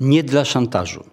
Nie dla szantażu.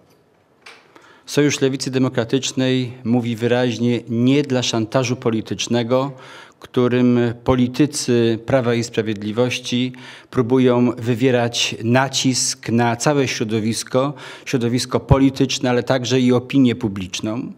Sojusz Lewicy Demokratycznej mówi wyraźnie nie dla szantażu politycznego, którym politycy Prawa i Sprawiedliwości próbują wywierać nacisk na całe środowisko, środowisko polityczne, ale także i opinię publiczną.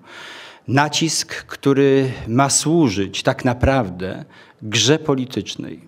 Nacisk, który ma służyć tak naprawdę grze politycznej.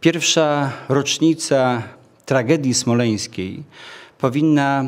Pierwsza rocznica tragedii smoleńskiej powinna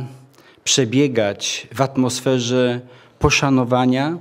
przebiegać w atmosferze poszanowania,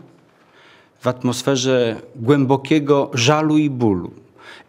w atmosferze głębokiego żalu i bólu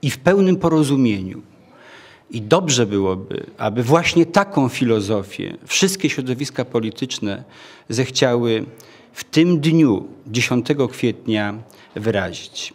i w pełnym porozumieniu. I dobrze byłoby, aby właśnie taką filozofię wszystkie środowiska polityczne zechciały w tym dniu, 10 kwietnia, wyrazić.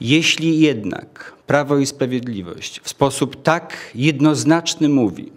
Jeśli jednak Prawo i Sprawiedliwość w sposób tak jednoznaczny mówi,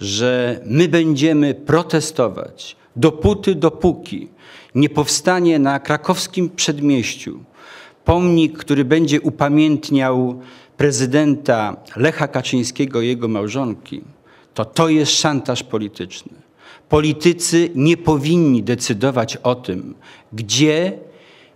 że my będziemy protestować dopóty, dopóki nie powstanie na krakowskim przedmieściu pomnik, który będzie upamiętniał prezydenta Lecha Kaczyńskiego i jego małżonki, to to jest szantaż polityczny. Politycy nie powinni decydować o tym, gdzie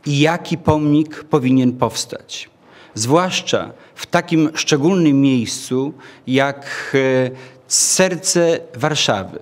i jaki pomnik powinien powstać. Zwłaszcza w takim szczególnym miejscu jak e, serce Warszawy.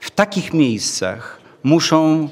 W takich miejscach muszą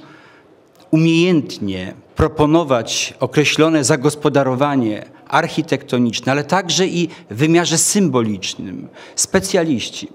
umiejętnie proponować określone zagospodarowanie architektoniczne, ale także i w wymiarze symbolicznym specjaliści,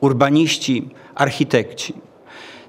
urbaniści, architekci.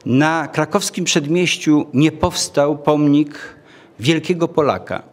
Na krakowskim przedmieściu nie powstał pomnik wielkiego Polaka,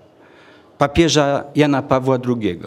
papieża Jana Pawła II.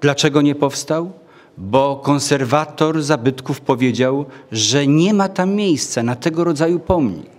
Dlaczego nie powstał? Bo konserwator zabytków powiedział, że nie ma tam miejsca na tego rodzaju pomnik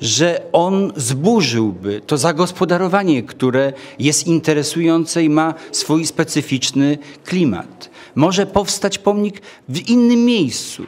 że on zburzyłby to zagospodarowanie, które jest interesujące i ma swój specyficzny klimat. Może powstać pomnik w innym miejscu.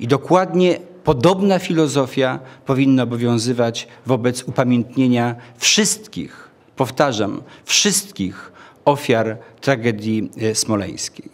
I dokładnie podobna filozofia powinna obowiązywać wobec upamiętnienia wszystkich, powtarzam, wszystkich ofiar tragedii e, smoleńskiej.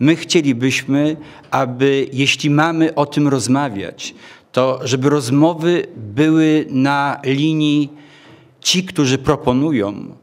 My chcielibyśmy, aby jeśli mamy o tym rozmawiać, to żeby rozmowy były na linii ci, którzy proponują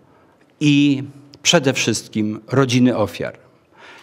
i przede wszystkim rodziny ofiar.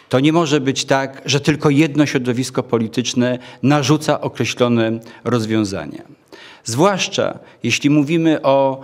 To nie może być tak, że tylko jedno środowisko polityczne narzuca określone rozwiązania. Zwłaszcza jeśli mówimy o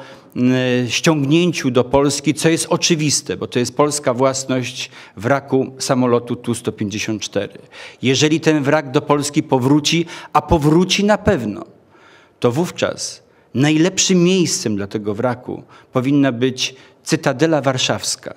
ściągnięciu do Polski, co jest oczywiste, bo to jest polska własność wraku samolotu Tu-154. Jeżeli ten wrak do Polski powróci, a powróci na pewno, to wówczas najlepszym miejscem dla tego wraku powinna być Cytadela Warszawska.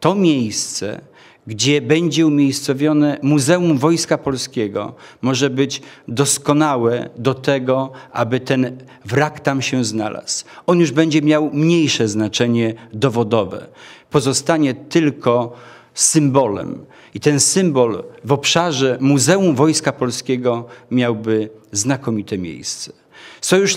To miejsce, gdzie będzie umiejscowione Muzeum Wojska Polskiego, może być doskonałe do tego, aby ten wrak tam się znalazł. On już będzie miał mniejsze znaczenie dowodowe. Pozostanie tylko symbolem. I ten symbol w obszarze Muzeum Wojska Polskiego miałby znakomite miejsce. Sojusz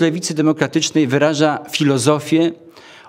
Lewicy Demokratycznej wyraża filozofię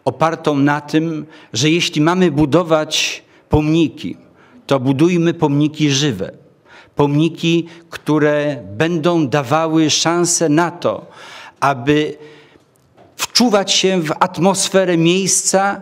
opartą na tym, że jeśli mamy budować pomniki, to budujmy pomniki żywe. Pomniki, które będą dawały szansę na to, aby wczuwać się w atmosferę miejsca,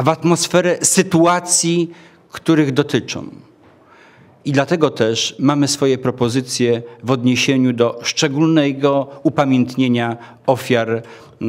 w atmosferę sytuacji, których dotyczą. I dlatego też mamy swoje propozycje w odniesieniu do szczególnego upamiętnienia ofiar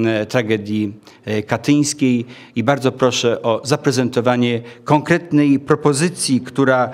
E, tragedii e, katyńskiej. I bardzo proszę o zaprezentowanie konkretnej propozycji, która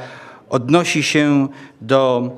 odnosi się do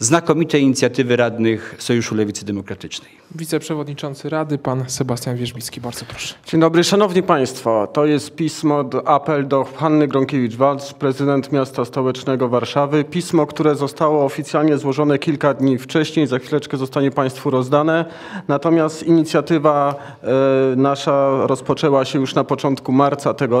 znakomitej inicjatywy radnych Sojuszu Lewicy Demokratycznej. Wiceprzewodniczący Rady, pan Sebastian Wierzbicki. Bardzo proszę. Dzień dobry, szanowni państwo. To jest pismo, apel do Hanny Gronkiewicz-Waltz, prezydent miasta stołecznego Warszawy. Pismo, które zostało oficjalnie złożone kilka dni wcześniej, za chwileczkę zostanie państwu rozdane. Natomiast inicjatywa e, nasza rozpoczęła się już na początku marca tego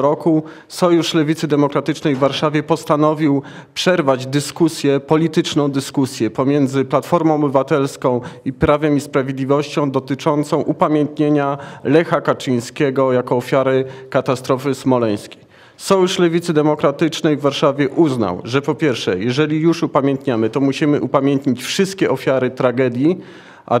roku. Sojusz Lewicy Demokratycznej w Warszawie postanowił przerwać dyskusję, polityczną dyskusję pomiędzy Platformą Obywatelską i Prawem i Sprawiedliwością dotyczącą upamiętnienia Lecha Kaczyńskiego jako ofiary katastrofy smoleńskiej. Sojusz Lewicy Demokratycznej w Warszawie uznał, że po pierwsze, jeżeli już upamiętniamy, to musimy upamiętnić wszystkie ofiary tragedii, a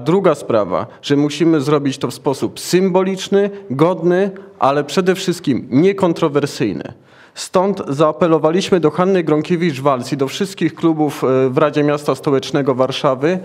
druga sprawa, że musimy zrobić to w sposób symboliczny, godny, ale przede wszystkim niekontrowersyjny. Stąd zaapelowaliśmy do Hanny Gronkiewicz-Walc i do wszystkich klubów e, w Radzie Miasta Stołecznego Warszawy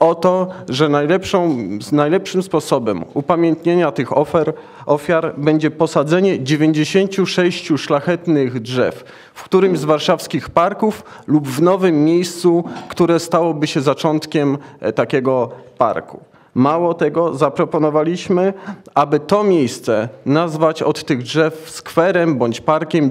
o to, że najlepszą, najlepszym sposobem upamiętnienia tych ofer, ofiar będzie posadzenie 96 szlachetnych drzew w którymś z warszawskich parków lub w nowym miejscu, które stałoby się zaczątkiem e, takiego parku. Mało tego, zaproponowaliśmy, aby to miejsce nazwać od tych drzew skwerem bądź parkiem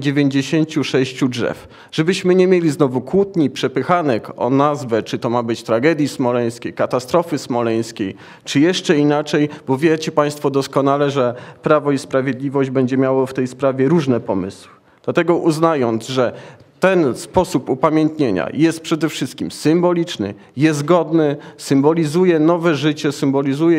96 drzew. Żebyśmy nie mieli znowu kłótni, przepychanek o nazwę, czy to ma być tragedii smoleńskiej, katastrofy smoleńskiej, czy jeszcze inaczej, bo wiecie Państwo doskonale, że Prawo i Sprawiedliwość będzie miało w tej sprawie różne pomysły. Dlatego uznając, że ten sposób upamiętnienia jest przede wszystkim symboliczny, jest godny, symbolizuje nowe życie, symbolizuje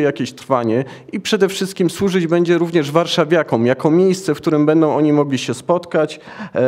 jakieś trwanie i przede wszystkim służyć będzie również warszawiakom jako miejsce, w którym będą oni mogli się spotkać, e,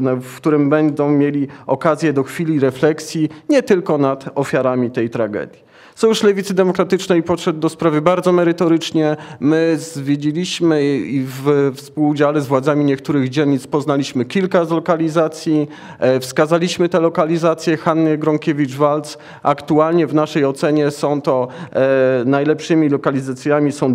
no, w którym będą mieli okazję do chwili refleksji nie tylko nad ofiarami tej tragedii. Sojusz Lewicy Demokratycznej podszedł do sprawy bardzo merytorycznie. My zwiedziliśmy i w współudziale z władzami niektórych dzielnic poznaliśmy kilka z lokalizacji. E, wskazaliśmy te lokalizacje Hanny Gronkiewicz-Walc. Aktualnie w naszej ocenie są to e, najlepszymi lokalizacjami są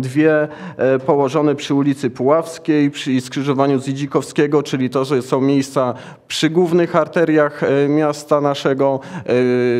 dwie e, położone przy ulicy Puławskiej, przy skrzyżowaniu Zidzikowskiego, czyli to są miejsca przy głównych arteriach miasta naszego,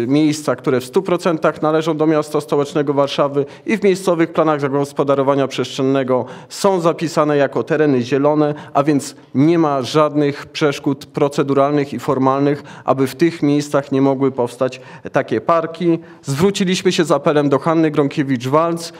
miejsca, które w 100% należą do miasta stołecznego Warszawy i w miejscowych planach zagospodarowania przestrzennego są zapisane jako tereny zielone, a więc nie ma żadnych przeszkód proceduralnych i formalnych, aby w tych miejscach nie mogły powstać takie parki. Zwróciliśmy się z apelem do Hanny Gronkiewicz-Walc,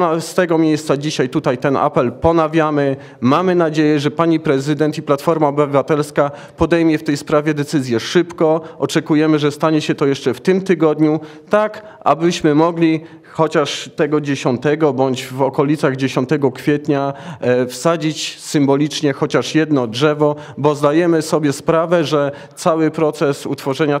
z tego miejsca dzisiaj tutaj ten apel ponawiamy. Mamy nadzieję, że pani prezydent i Platforma Obywatelska podejmie w tej sprawie decyzję szybko. Oczekujemy, że stanie się to jeszcze w tym tygodniu, tak abyśmy mogli chociaż tego 10 bądź w okolicach 10 kwietnia e, wsadzić symbolicznie chociaż jedno drzewo, bo zdajemy sobie sprawę, że cały proces utworzenia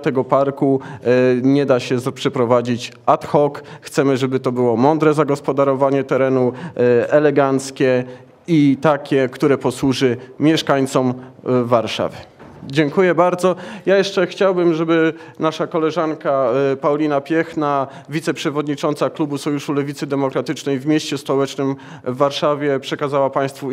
tego parku e, nie da się przeprowadzić ad hoc. Chcemy, żeby to było mądre zagospodarowanie terenu, e, eleganckie i takie, które posłuży mieszkańcom Warszawy. Dziękuję bardzo. Ja jeszcze chciałbym, żeby nasza koleżanka e, Paulina Piechna, wiceprzewodnicząca Klubu Sojuszu Lewicy Demokratycznej w mieście stołecznym w Warszawie przekazała Państwu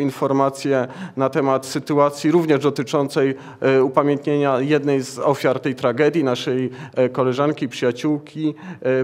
informacje na temat sytuacji również dotyczącej e, upamiętnienia jednej z ofiar tej tragedii, naszej e, koleżanki, przyjaciółki,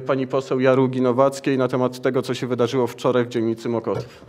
pani poseł Jarugi Nowackiej na temat tego, co się wydarzyło wczoraj w dzielnicy Mokotów.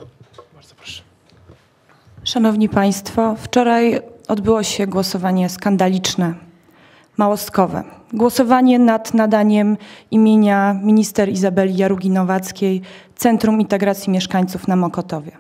Bardzo proszę. Szanowni Państwo, wczoraj odbyło się głosowanie skandaliczne, małostkowe. Głosowanie nad nadaniem imienia minister Izabeli Jarugi-Nowackiej Centrum Integracji Mieszkańców na Mokotowie.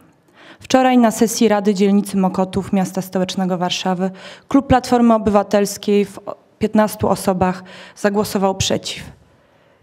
Wczoraj na sesji Rady Dzielnicy Mokotów Miasta Stołecznego Warszawy Klub Platformy Obywatelskiej w 15 osobach zagłosował przeciw.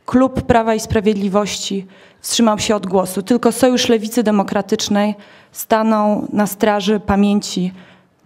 Klub Prawa i Sprawiedliwości wstrzymał się od głosu. Tylko Sojusz Lewicy Demokratycznej stanął na straży pamięci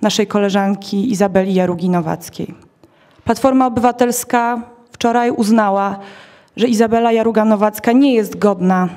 naszej koleżanki Izabeli Jarugi-Nowackiej. Platforma Obywatelska wczoraj uznała, że Izabela Jaruga-Nowacka nie jest godna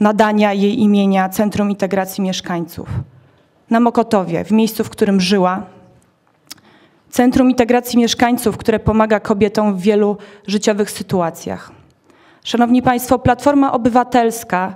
nadania jej imienia Centrum Integracji Mieszkańców. Na Mokotowie, w miejscu, w którym żyła, Centrum Integracji Mieszkańców, które pomaga kobietom w wielu życiowych sytuacjach. Szanowni Państwo, Platforma Obywatelska,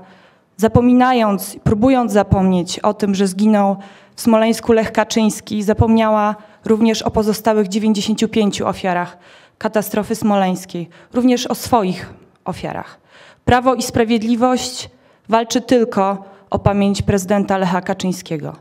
zapominając, próbując zapomnieć o tym, że zginął w Smoleńsku Lech Kaczyński zapomniała również o pozostałych 95 ofiarach katastrofy smoleńskiej, również o swoich ofiarach. Prawo i Sprawiedliwość walczy tylko o pamięć prezydenta Lecha Kaczyńskiego.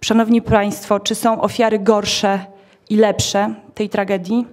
Szanowni Państwo, czy są ofiary gorsze i lepsze tej tragedii?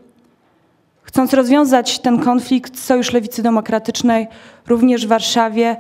Chcąc rozwiązać ten konflikt, Sojusz Lewicy Demokratycznej również w Warszawie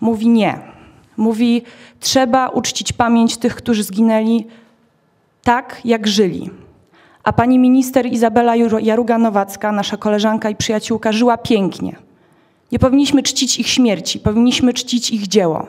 mówi nie. Mówi, trzeba uczcić pamięć tych, którzy zginęli tak, jak żyli. A pani minister Izabela Jaruga-Nowacka, nasza koleżanka i przyjaciółka, żyła pięknie. Nie powinniśmy czcić ich śmierci, powinniśmy czcić ich dzieło.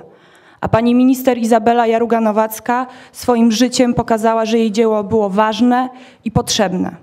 A pani minister Izabela Jaruga-Nowacka swoim życiem pokazała, że jej dzieło było ważne i potrzebne.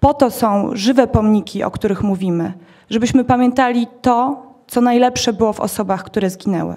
Po to są żywe pomniki, o których mówimy, żebyśmy pamiętali to, co najlepsze było w osobach, które zginęły.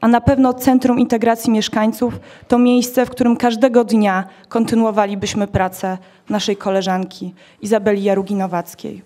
A na pewno Centrum Integracji Mieszkańców to miejsce, w którym każdego dnia kontynuowalibyśmy pracę naszej koleżanki Izabeli Jarugi-Nowackiej.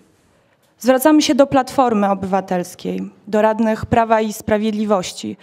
Zwracamy się do Platformy Obywatelskiej, do radnych Prawa i Sprawiedliwości,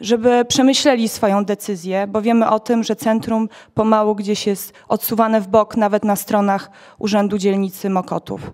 żeby przemyśleli swoją decyzję, bo wiemy o tym, że centrum pomału gdzieś jest odsuwane w bok, nawet na stronach Urzędu Dzielnicy Mokotów.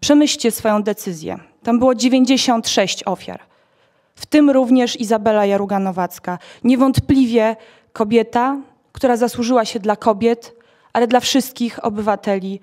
Przemyślcie swoją decyzję. Tam było 96 ofiar, w tym również Izabela Jaruga-Nowacka. Niewątpliwie kobieta, która zasłużyła się dla kobiet, ale dla wszystkich obywateli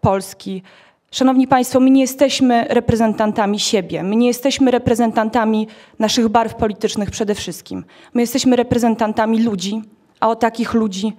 Polski. Szanowni Państwo, my nie jesteśmy reprezentantami siebie, my nie jesteśmy reprezentantami naszych barw politycznych przede wszystkim. My jesteśmy reprezentantami ludzi, a o takich ludzi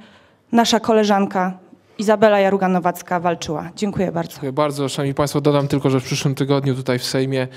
nasza koleżanka Izabela Jaruga-Nowacka walczyła. Dziękuję bardzo. Dziękuję bardzo. Szanowni Państwo, dodam tylko, że w przyszłym tygodniu tutaj w Sejmie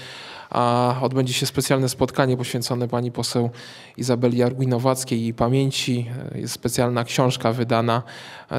a, odbędzie się specjalne spotkanie poświęcone pani poseł Izabeli Jarguinowackiej i jej pamięci. Jest specjalna książka wydana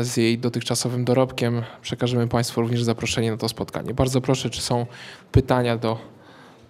z jej dotychczasowym dorobkiem. Przekażemy Państwu również zaproszenie na to spotkanie. Bardzo proszę, czy są pytania do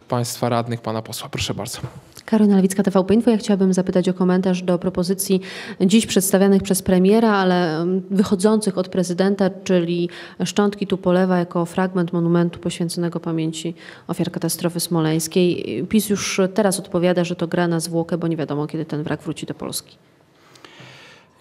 Państwa radnych, Pana posła. Proszę bardzo. Karolina Lewicka, TVP Info. Ja chciałabym zapytać o komentarz do propozycji dziś przedstawianych przez premiera, ale mm, wychodzących od prezydenta, czyli szczątki Tupolewa jako fragment monumentu poświęconego pamięci ofiar katastrofy smoleńskiej. PiS już teraz odpowiada, że to gra na zwłokę, bo nie wiadomo, kiedy ten wrak wróci do Polski.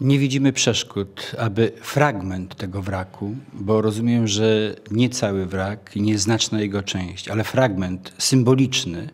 Nie widzimy przeszkód, aby fragment tego wraku, bo rozumiem, że nie cały wrak nieznaczna jego część, ale fragment symboliczny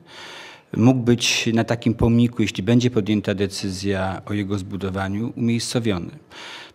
mógł być na takim pomniku, jeśli będzie podjęta decyzja o jego zbudowaniu, umiejscowiony.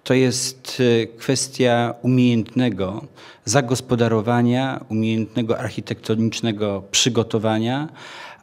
To jest e, kwestia umiejętnego zagospodarowania, umiejętnego architektonicznego przygotowania,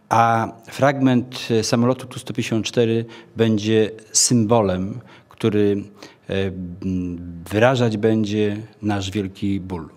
a fragment e, samolotu Tu-154 będzie symbolem, który e, wyrażać będzie nasz wielki ból.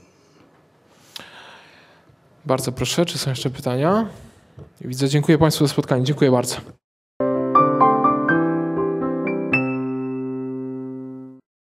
Bardzo proszę, czy są jeszcze pytania? Widzę, dziękuję Państwu za spotkanie. Dziękuję bardzo.